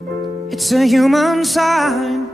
It's a human sign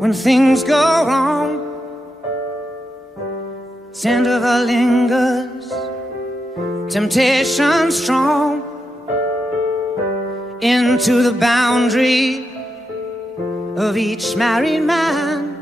when things go wrong. Her lingers, temptation strong into the boundary of each married man.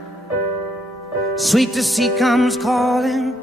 Sweet deceit comes calling,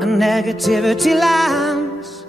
and negativity lands.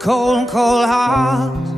Cold, cold heart,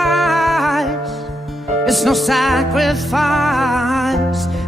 It's no sacrifice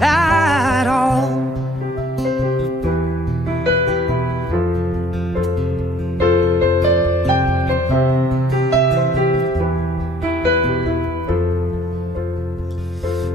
at all.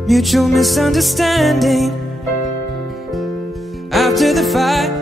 Mutual misunderstanding after the fight.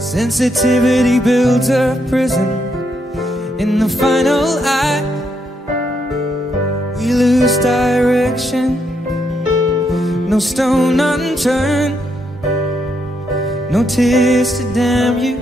Sensitivity builds a prison in the final act. We lose direction, no stone unturned, no tears to damn you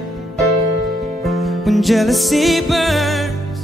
when jealousy burns.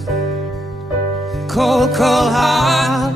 Cold, cold heart,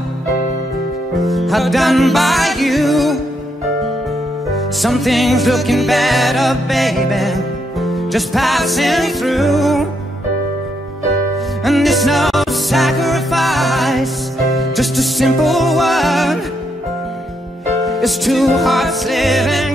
hard done by you. Some things looking better, baby, just passing through. And it's no sacrifice, just a simple one. It's two hearts living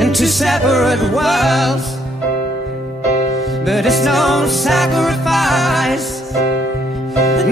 in two separate worlds. But it's no sacrifice,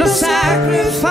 no sacrifice.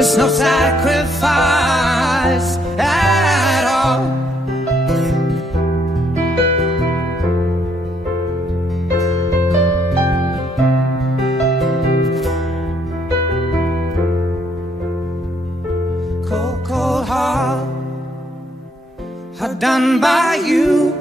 It's no sacrifice done by you.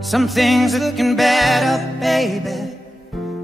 Some things looking better, baby,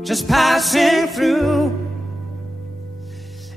just passing through.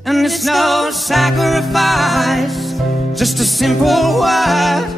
And it's no sacrifice, just a simple word.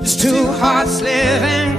It's two hearts living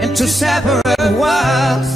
in two separate worlds.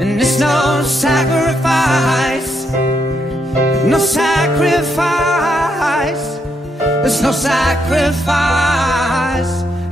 And it's no sacrifice, no sacrifice. No sacrifice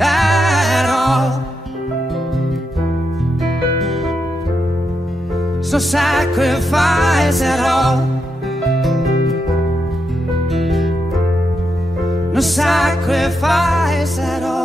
at all. There's no sacrifice at all. No sacrifice at all.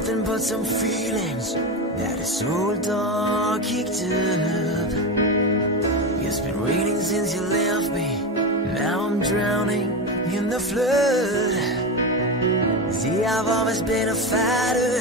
Nothing but some feelings that his soul dog kicked up. It's been raining since you left me. Now I'm drowning in the flood. See, I've always been a fighter,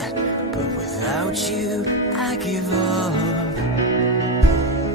but without you, I give up.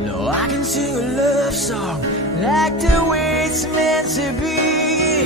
No, I can sing a love song like the way it's meant to be.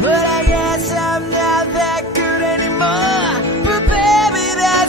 But I guess I'm not that good anymore.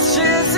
But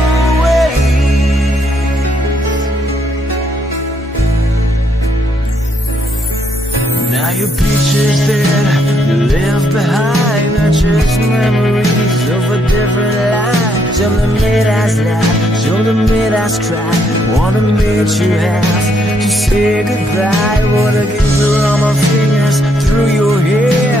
minute I try. Wanna meet you have To say goodbye. Wanna give you all my fingers Through your hair.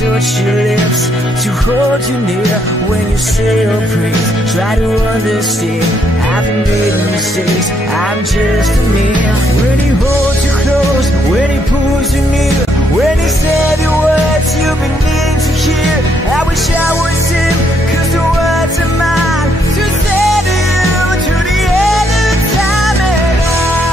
Touch your lips To hold you near. When you say your prayers Try to understand. I've made mistakes. I'm just a man. When he holds you close When he pulls you near When he said the words You've been needing to hear I wish I was him Cause the words are mine.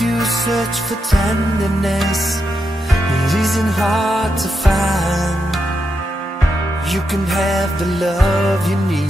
you search for tenderness, it isn't hard to find. You can have the love you need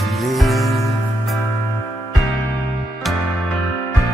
to live.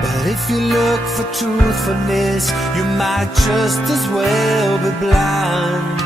But if you look for truthfulness, you might just as well be blind.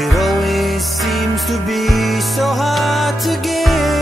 It always seems to be so hard to give.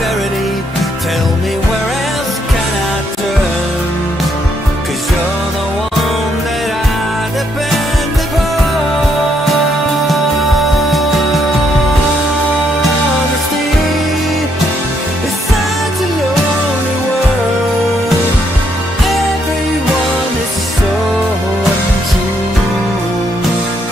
Tell me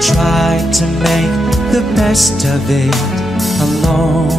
tried to make the best of it alone.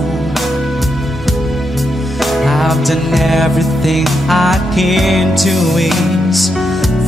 I've done everything I can to ease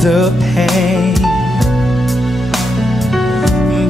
the pain,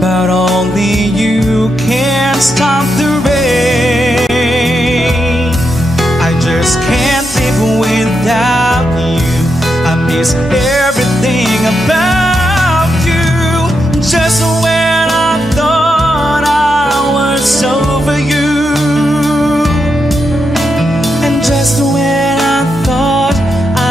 but only you can stop the rain. I just can't live without you. I miss every.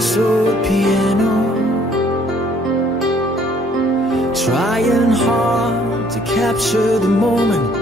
special piano Trying hard to capture the moment.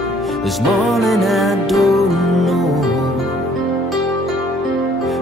This morning I don't know.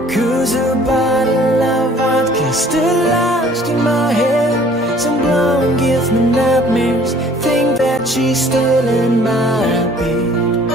Cause a bottle of vodka still lies in my head. Some blonde gives me nightmares. Think that she's still in my bed.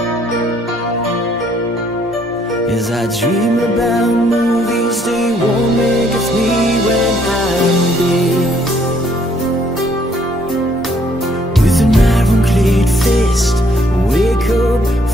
As I dream about me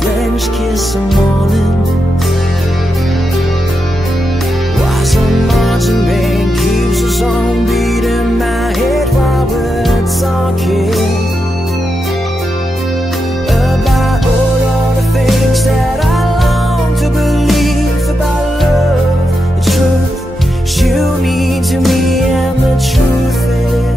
French kiss a morning. Why so margin, baby?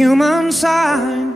Human sign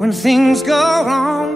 when things go wrong.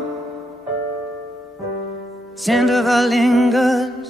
Tender lingers,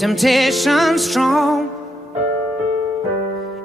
temptation strong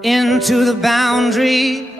into the boundary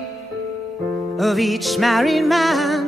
of each married man.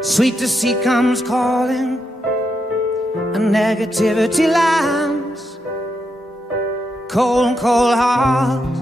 Sweet deceit comes calling, and negativity lands. Cold, cold heart,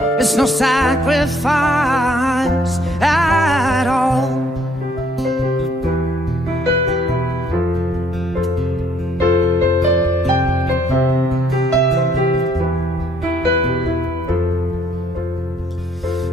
it's no sacrifice at all.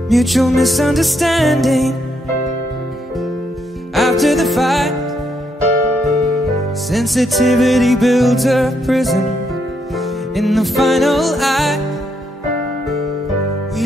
Mutual misunderstanding after the fight. Sensitivity builds a prison in the final act.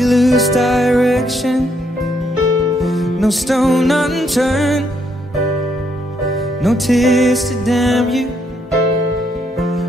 Lose direction, no stone unturned, no tears to damn you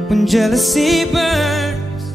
when jealousy burns.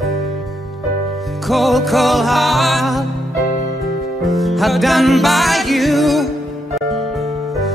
Cold, cold heart, hard done by you.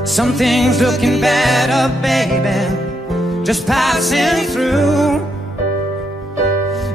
Some things looking better, baby, just passing through.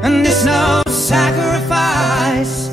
And it's no sacrifice,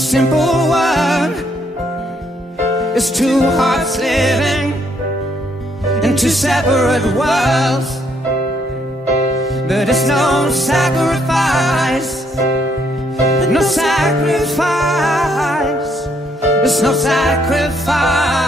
simple one It's two hearts living in two separate worlds. But it's no sacrifice, no sacrifice. It's no sacrifice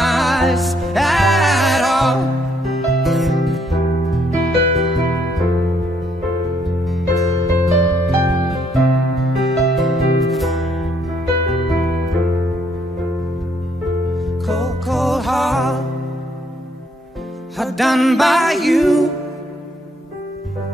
hard done by you.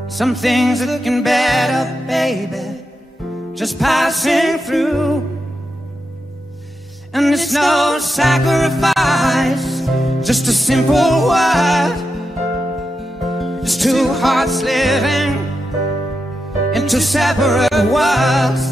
Some things looking better, baby, just passing through. And it's no sacrifice, just a simple word. It's two hearts living in two separate worlds.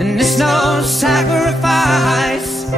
And it's no sacrifice,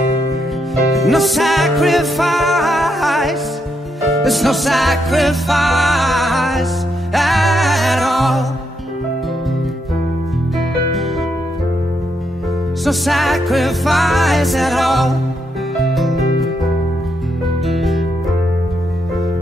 no sacrifice. It's no sacrifice at all. No sacrifice at all.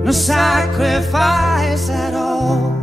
No sacrifice at all.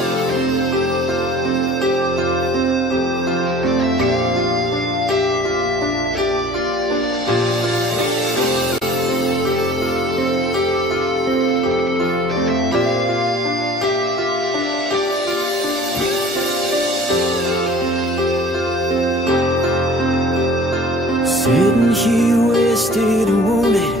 Here wasted and wounded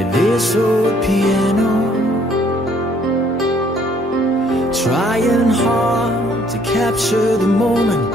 at this old piano. Trying hard to capture the moment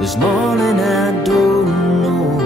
This morning I don't know.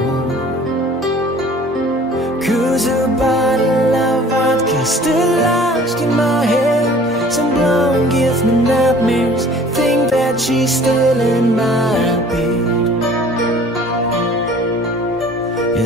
Cause a bottle of vodka still lost in my head. Some blonde gives me nightmares Think that she's still in my bed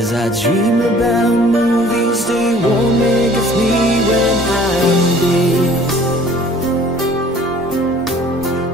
as I dream about movies they won't make of me when I'm dead.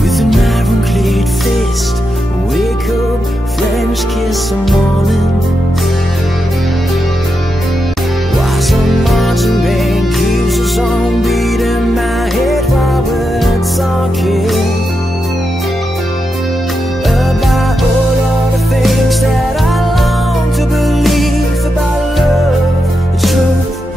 With an ironclad fist Wake up, French kiss some morning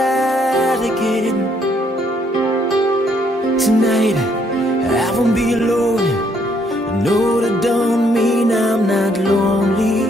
light again. Tonight, I won't be alone. No, that don't mean I'm not lonely.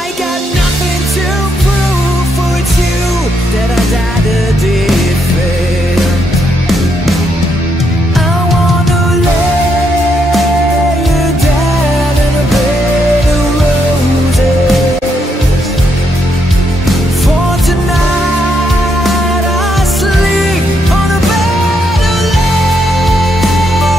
I got nothing to prove for you that I died a day.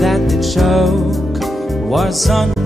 That the joke was on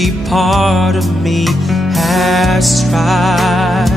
every part of me has tried.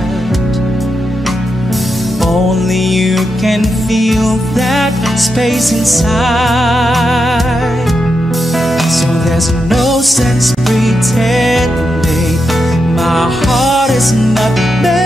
Only you can feel that space inside. So there's no sense pretending my heart is not there.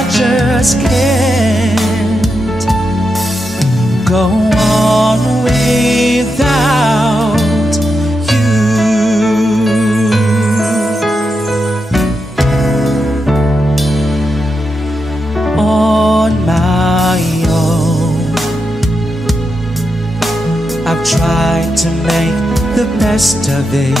rest of it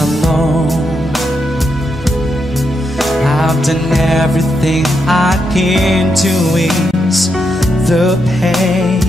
alone. I've done everything I can to ease the pain,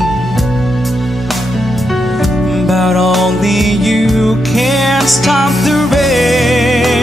but only you can stop the rain.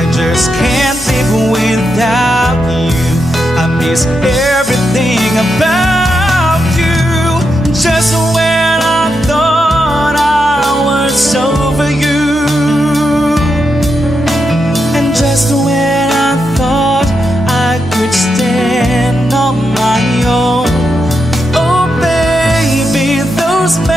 I just can't live without you. I miss everything about you. Just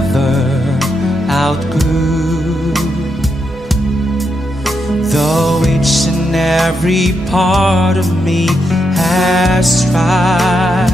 never outgrew. Though each and every part of me has tried,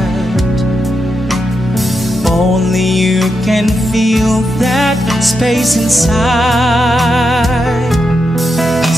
only you can feel that space inside.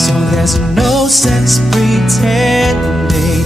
So there's no sense pretending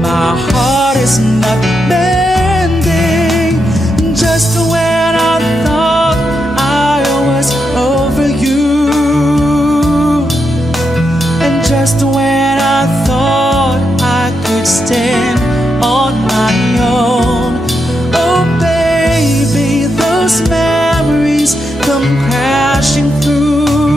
my heart is not. Stay.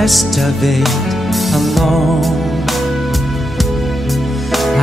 best of it alone.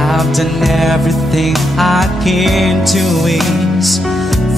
I've done everything I can to ease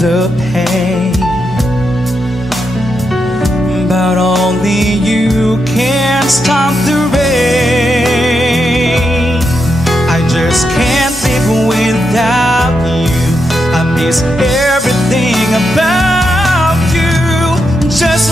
the pain, but only you can stop the rain. I just can't live without you. I miss everything about you. Just